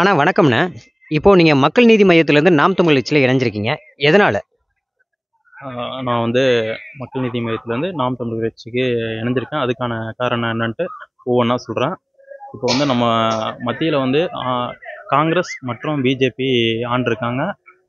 அண்ணா வணக்கம்ண்ணே. இப்போ நீங்க மக்கள் நீதி மையத்திலேருந்து நாம் தமிழ் கட்சியில் இணைஞ்சிருக்கீங்க. எதனால? நான் வந்து மக்கள் நீதி மையத்துலேருந்து நாம் தமிழர் கட்சிக்கு இணைஞ்சிருக்கேன். அதுக்கான காரணம் என்னன்ட்டு ஒவ்வொன்றா சொல்கிறேன் இப்போ வந்து நம்ம மத்தியில் வந்து காங்கிரஸ் மற்றும் பிஜேபி ஆண்டிருக்காங்க.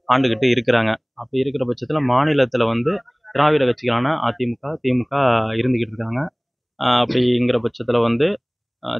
ஆண்டுக்கிட்டு இருக்கிறாங்க. அப்படி இருக்கிற பட்சத்தில் மாநிலத்தில் வந்து திராவிட கட்சிகளான அதிமுக திமுக இருந்துக்கிட்டு இருக்காங்க. அப்படிங்கிற பட்சத்தில் வந்து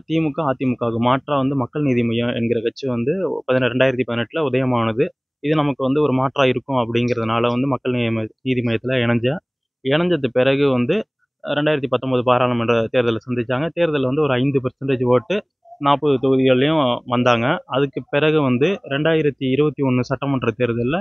திமுக அதிமுகவுக்கு மாற்றாக வந்து மக்கள் நீதி மையம் என்கிற கட்சி வந்து பதின ரெண்டாயிரத்தி பதினெட்டில் உதயமானது. இது நமக்கு வந்து ஒரு மாற்றாக இருக்கும் அப்படிங்கிறதுனால வந்து மக்கள் நீதி நீதி மையத்தில் இணைஞ்சேன் இணைஞ்சது பிறகு வந்து ரெண்டாயிரத்தி பத்தொம்போது பாராளுமன்ற தேர்தலை சந்தித்தாங்க தேர்தலில் வந்து ஒரு ஐந்து பர்சன்டேஜ் ஓட்டு நாற்பது தொகுதிகள்லையும் வந்தாங்க. அதுக்கு பிறகு வந்து ரெண்டாயிரத்தி இருபத்தி ஒன்று சட்டமன்ற தேர்தலில்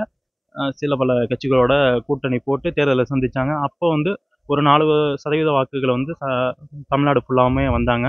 சில பல கட்சிகளோட கூட்டணி போட்டு தேர்தலை சந்தித்தாங்க அப்போ வந்து ஒரு நாலு சதவீத வாக்குகள் வந்து ச- தமிழ்நாடு ஃபுல்லாவுமே வந்தாங்க.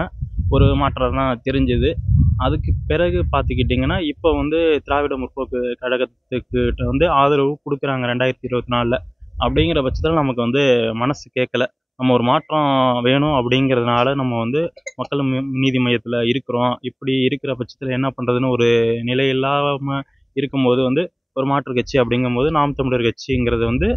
ஒரு மாற்றம் தான் தெரிஞ்சுது. அதுக்கு பிறகு பார்த்துக்கிட்டிங்கன்னா இப்போ வந்து திராவிட முற்போக்கு கழகத்துக்கிட்ட வந்து ஆதரவு கொடுக்குறாங்க ரெண்டாயிரத்தி இருபத்தி நாலில். அப்படிங்கிற பட்சத்தில் நமக்கு வந்து மனசு கேட்கல நம்ம ஒரு மாற்றம் வேணும் அப்படிங்கிறதுனால நம்ம வந்து மக்கள் நீதி மையத்தில் இருக்கிறோம். இப்படி இருக்கிற பட்சத்தில் என்ன பண்ணுறதுன்னு ஒரு நிலை இல்லாமல் இருக்கும்போது வந்து ஒரு மாற்று கட்சி அப்படிங்கும்போது நாம் தமிழர் கட்சிங்கிறது வந்து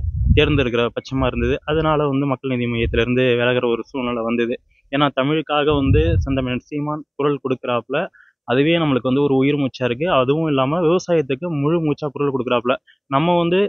தேர்ந்தெடுக்கிற பட்சமாக இருந்தது. அதனால வந்து மக்கள் நீதி மையத்திலேருந்து விலகிற ஒரு சூழ்நிலை வந்தது. ஏன்னா தமிழுக்காக வந்து செந்தமிழன் சீமான் குரல் கொடுக்குறாப்புல அதுவே நம்மளுக்கு வந்து ஒரு உயிர் மூச்சா இருக்கு. அதுவும் இல்லாமல் விவசாயத்துக்கு முழு மூச்சா குரல் கொடுக்குறாப்புல. நம்ம வந்து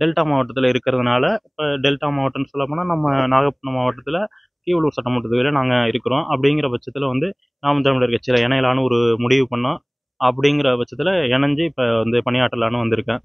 டெல்டா மாவட்டத்தில் இருக்கிறதுனால இப்போ டெல்டா மாவட்டம்னு சொல்ல போனால் நம்ம நாகப்பட்டினம் மாவட்டத்தில் கீவலூர் சட்டமன்ற தொகுதியில் நாங்கள் இருக்கிறோம். அப்படிங்கிற பட்சத்தில் வந்து நாம் தமிழர் கட்சியில் இணையலான்னு ஒரு முடிவு பண்ணோம். அப்படிங்கிற பட்சத்தில் இணைஞ்சு இப்போ வந்து பணியாற்றலான்னு வந்திருக்கேன்.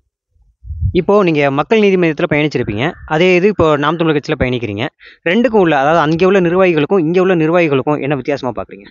இப்போ நீங்க மக்கள் நீதி மையத்தில் பயணிச்சிருப்பீங்க. அதே இது இப்போ நாம் தமிழர் கட்சியில் பயணிக்கிறீங்க. ரெண்டுக்கும் உள்ள அதாவது அங்கே உள்ள நிர்வாகிகளுக்கும் இங்கே உள்ள நிர்வாகிகளுக்கும் என்ன வித்தியாசமா பார்க்குறீங்க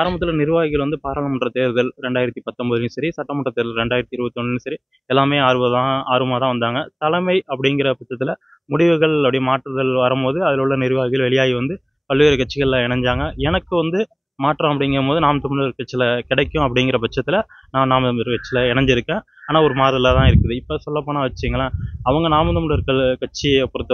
ஆரம்பத்தில் நிர்வாகிகள் வந்து பாராளுமன்ற தேர்தல் ரெண்டாயிரத்தி பத்தொம்போதுலையும் சரி சட்டமன்ற தேர்தல் ரெண்டாயிரத்தி இருபத்தொன்னுலையும் சரி எல்லாமே ஆர்வம் ஆர்வமாக தான் வந்தாங்க. தலைமை அப்படிங்கிற பட்சத்தில் முடிவுகள் அப்படி மாற்றுதல் வரும்போது அதில் உள்ள நிர்வாகிகள் வெளியாகி வந்து பல்வேறு கட்சிகளில் இணைஞ்சாங்க. எனக்கு வந்து மாற்றம் அப்படிங்கும் போது நாம் தமிழர் கட்சியில் கிடைக்கும் அப்படிங்கிற பட்சத்தில் நான் நாம் தமிழர் கட்சியில் இணைஞ்சிருக்கேன். ஆனால் ஒரு மாறுதலாக தான் இருக்குது. இப்போ சொல்லப்போனால் வச்சிங்களேன் அவங்க நாம் தமிழர் க- கட்சியை பொறுத்த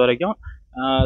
வரைக்கும்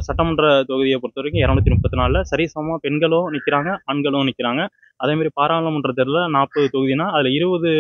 சட்டமன்ற தொகுதியை பொறுத்த வரைக்கும் இரநூத்தி முப்பத்தி நாலில் சரிசமமாக பெண்களும் நிற்கிறாங்க ஆண்களும் நிற்கிறாங்க அதேமாரி பாராளுமன்ற தேர்தலில் நாற்பது தொகுதினா அதில் இருபது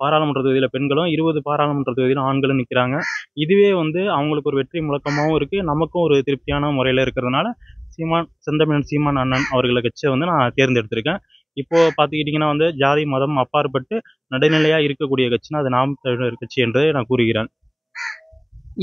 பாராளுமன்ற தொகுதியில் பெண்களும் இருபது பாராளுமன்ற தொகுதியில் ஆண்களும் நிற்கிறாங்க இதுவே வந்து அவங்களுக்கு ஒரு வெற்றி முழக்கமாகவும் இருக்குது நமக்கும் ஒரு திருப்தியான முறையில் இருக்கிறதுனால சீமான் செந்தமிழன் சீமான் அண்ணன் அவர்களை கட்சியை வந்து நான் தேர்ந்தெடுத்திருக்கேன். இப்போ பார்த்துக்கிட்டிங்கன்னா வந்து ஜாதி மதம் அப்பாற்பட்டு நடுநிலையாக இருக்கக்கூடிய கட்சினா அது நாம் தமிழர் கட்சி என்று நான் கூறுகிறேன்.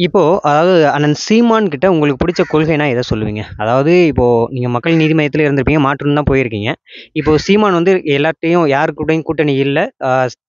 இப்போ அதாவது அண்ணன் சீமான் கிட்ட உங்களுக்கு பிடிச்ச கொள்கைனா எதை சொல்லுவீங்க? அதாவது இப்போ நீங்க மக்கள் நீதி மையத்தில் இருந்திருப்பீங்க மாற்றுன்னு தான் போயிருக்கீங்க. இப்போ சீமான் வந்து எல்லார்ட்டையும் யாரு கூடயும் கூட்டணி இல்லை.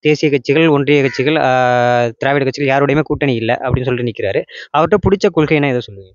தேசிய கட்சிகள் ஒன்றிய கட்சிகள் திராவிட கட்சிகள் யாருடையுமே கூட்டணி இல்லை அப்படின்னு சொல்லிட்டு நிற்கிறாரு அவர்கிட்ட பிடிச்ச கொள்கைனா எதை சொல்லுவீங்க?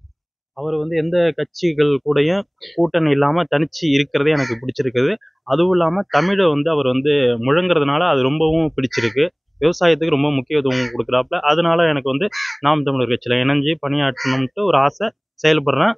அவர் வந்து எந்த கட்சிகள் கூடயும் கூட்டணி இல்லாமல் தனிச்சு இருக்கிறதே எனக்கு பிடிச்சிருக்குது. அதுவும் இல்லாமல் தமிழை வந்து அவர் வந்து முழங்குறதுனால அது ரொம்பவும் பிடிச்சிருக்கு. விவசாயத்துக்கு ரொம்ப முக்கியத்துவம் கொடுக்குறாப்புல. அதனால எனக்கு வந்து நாம் தமிழர் கட்சியில் இணைஞ்சு பணியாற்றணும்ட்டு ஒரு ஆசை செயல்படுறேன்.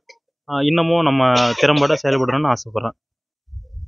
இன்னமும் நம்ம திறம்பட செயல்படணும்னு ஆசைப்பட்றேன்.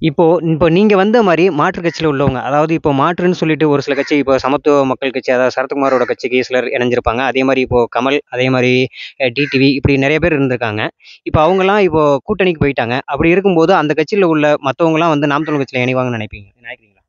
இப்போ இப்போ நீங்க வந்த மாதிரி மாற்று கட்சியில் உள்ளவங்க அதாவது இப்போ மாற்றுன்னு சொல்லிட்டு ஒரு சில கட்சி இப்போ சமத்துவ மக்கள் கட்சி அதாவது சரத்குமாரோட கட்சிக்கு சிலர் இணைஞ்சிருப்பாங்க. அதே மாதிரி இப்போ கமல் அதே மாதிரி டிடிவி இப்படி நிறைய பேர் இருந்திருக்காங்க. இப்போ அவங்கலாம் இப்போ கூட்டணிக்கு போயிட்டாங்க. அப்படி இருக்கும்போது அந்த கட்சியில் உள்ள மற்றவங்கலாம் வந்து நாம் தமிழ் கட்சியில் இணைவாங்கன்னு நினைப்பீங்க? நினைக்கிறீங்களா?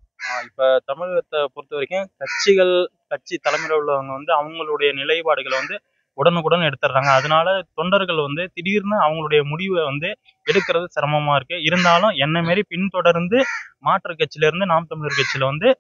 இப்போ தமிழகத்தை பொறுத்த வரைக்கும் கட்சிகள் கட்சி தலைமையில் உள்ளவங்க வந்து அவங்களுடைய நிலைப்பாடுகளை வந்து உடனுக்குடன் எடுத்துடுறாங்க. அதனால தொண்டர்கள் வந்து திடீர்னு அவங்களுடைய முடிவை வந்து எடுக்கிறது சிரமமா இருக்கு. இருந்தாலும் என்ன மாரி பின்தொடர்ந்து மாற்று கட்சியில இருந்து நாம் தமிழர் கட்சியில வந்து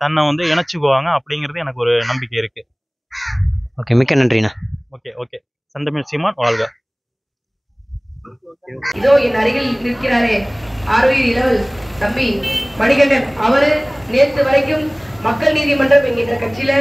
தன்னை வந்து இணைச்சுக்குவாங்க அப்படிங்கிறது எனக்கு ஒரு நம்பிக்கை இருக்கு. ஓகே மிக்க நன்றிண்ணா. Okay okay. செந்தமிழ் சீமான் வாழ்க. இதோ என் அருகில் நிற்கிறாரே ஆரோயில் இளவல் தம்பி மணிகண்டன். அவரு நேற்று வரைக்கும் மக்கள் நீதிமன்றம் என்கின்ற கட்சியில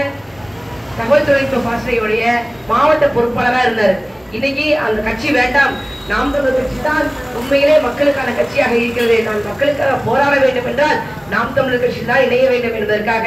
தகவல் தொழில்நுட்ப பாசறையுடைய மாவட்ட பொறுப்பாளராக இருந்தார். இன்னைக்கு அந்த கட்சி வேண்டாம். நாம் தமிழர் கட்சி தான் உண்மையிலே மக்களுக்கான கட்சியாக இருக்கிறது. நான் மக்களுக்காக போராட வேண்டும் என்றால் நாம் தமிழர் கட்சி தான் இணைய வேண்டும் என்பதற்காக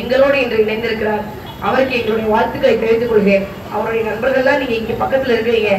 எங்களோடு இன்று இணைந்திருக்கிறார். அவருக்கு எங்களுடைய வாழ்த்துக்களை தெரிவித்துக் கொள்கிறேன். அவருடைய நண்பர்கள்லாம் நீங்க இங்க பக்கத்துல இருக்கிறீங்க.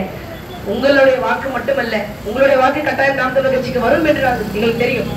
உங்களுடைய வாக்கு மட்டுமல்ல உங்களுடைய வாக்கு கட்டாயம் நாம் தமிழர் கட்சிக்கு வரும் என்று எங்களுக்கு தெரியும்.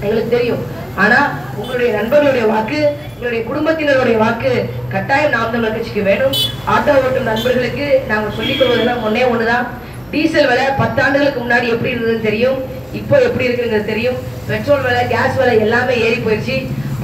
எங்களுக்கு தெரியும். ஆனா உங்களுடைய நண்பர்களுடைய வாக்கு எங்களுடைய குடும்பத்தினருடைய வாக்கு கட்டாயம் நாம் தமிழர் கட்சிக்கு வேணும் ஆட்டோ ஓட்டும் நண்பர்களுக்கு நாங்கள் சொல்லிக் கொள்வதெல்லாம் ஒன்னே ஒண்ணுதான். டீசல் விலை பத்தாண்டுகளுக்கு முன்னாடி எப்படி இருந்ததுன்னு தெரியும். இப்போ எப்படி இருக்குங்கிறது தெரியும். பெட்ரோல் விலை கேஸ் விலை எல்லாமே ஏறி போயிடுச்சு.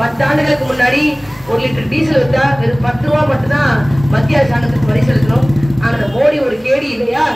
பத்து ஆண்டுகளுக்கு முன்னாடி ஒரு லிட்டர் டீசல் விற்றா வெறும் பத்து ரூபா மட்டும்தான் மத்திய அரசாங்கத்துக்கு வரி செலுத்தணும் ஆனால் மோடி ஒரு கேடி இல்லையா?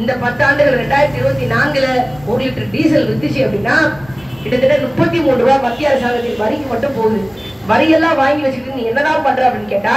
இந்த பத்து ஆண்டுகள் ரெண்டாயிரத்தி இருபத்தி நான்குல ஒரு லிட்டர் டீசல் வித்துச்சு அப்படின்னா கிட்டத்தட்ட முப்பத்தி மூணு ரூபா மத்திய அரசாங்கத்தின் வரிக்கு மட்டும் போகுது. வரியெல்லாம் வாங்கி வச்சுக்கிட்டு நீ என்னதான் பண்ற அப்படின்னு கேட்டா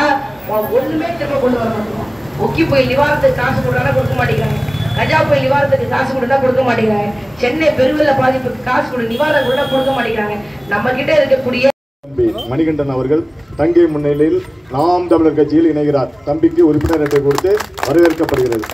ஒண்ணுமே திரும்ப கொண்டு வர மாட்டோம் ஒக்கி போய் நிவாரணத்துக்கு காசு கொடுத்தா கொடுக்க மாட்டேங்கிறாங்க. கஜா போய் நிவாரணத்துக்கு காசு கொடுத்தா கொடுக்க மாட்டேங்கிறாங்க. சென்னை பெருவெள்ள பாதிப்புக்கு காசு கொடு நிவாரணம் கொடுத்தா கொடுக்க மாட்டேங்கிறாங்க. நம்ம கிட்ட இருக்கக்கூடிய தம்பி மணிகண்டன் அவர்கள் தங்கை முன்னிலையில் நாம் தமிழர் கட்சியில் இணைகிறார். தம்பிக்கு உறுப்பினர் அட்டை கொடுத்து வரவேற்கப்படுகிறது.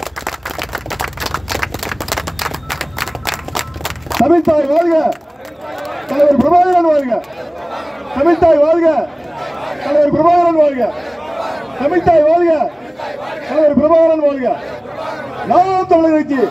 தமிழ்தாய் வாழ்க. தலைவர் பிரபாகரன் வாழ்க. தமிழ்தாய் வாழ்க. தலைவர் பிரபாகரன் வாழ்க. தமிழ்தாய் வாழ்க. தலைவர் பிரபாகரன் வாழ்க. நாம் தமிழர் கட்சி.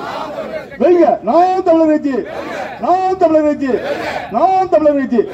வெல்க. நாம் தமிழர் கட்சி. நாம் தமிழர் கட்சி. நாம் தமிழர் கட்சி.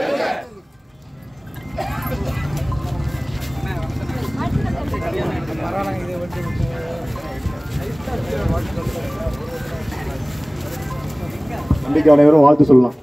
நம்பிக்கை அனைவரும் வாழ்த்து சொல்லலாம்.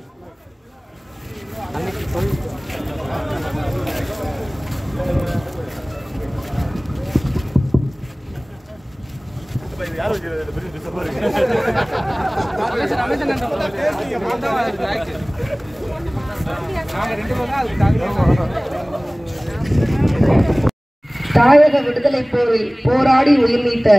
தாயக விடுதலை போரில் போராடி உயிர் நீத்த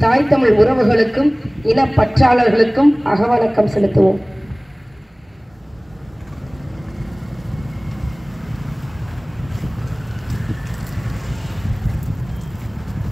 தாய் தமிழ் உறவுகளுக்கும் இனப்பற்றாளர்களுக்கும் அகவணக்கம் செலுத்துவோம்.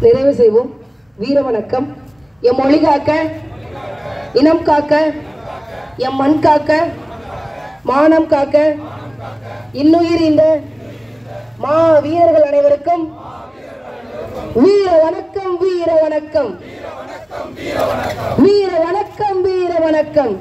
நிறைவு செய்வோம். வீர வணக்கம். எம் மொழி காக்க இனம் காக்க எம் மண் காக்க மானம் காக்க இன்னுயிர் இந்த மா வீரர்கள் அனைவருக்கும் வீர வணக்கம் வீர வணக்கம். வீர வணக்கம் வீர வணக்கம்.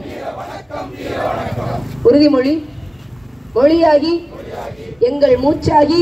உறுதிமொழி மொழியாகி எங்கள் மூச்சாகி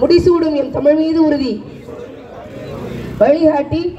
முடிசூடும் எம் தமிழ் மீது உறுதி. வழிகாட்டி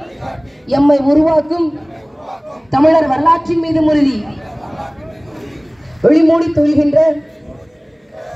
எம்மை உருவாக்கும் தமிழர் வரலாற்றின் மீது உறுதி வெளிமூடி தொழுகின்ற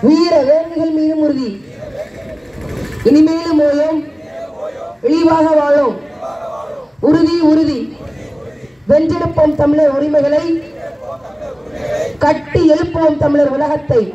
வீர வேர்கள் மீது உறுதி இனிமேலும் ஓயோம் இழிவாக வாழும். உறுதி உறுதி. வென்றெடுப்போம் தமிழர் உரிமைகளை. கட்டி எழுப்புவோம் தமிழர் உலகத்தை.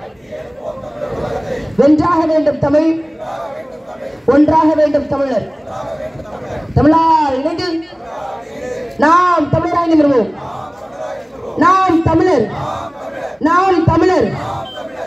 வென்றாக வேண்டும் தமிழ். ஒன்றாக வேண்டும் தமிழர். தமிழார் இணைந்து நாம் தமிழராய் நிமிர்வோம். நாம் தமிழர். நாம் தமிழர்.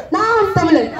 நாம் தமிழர்.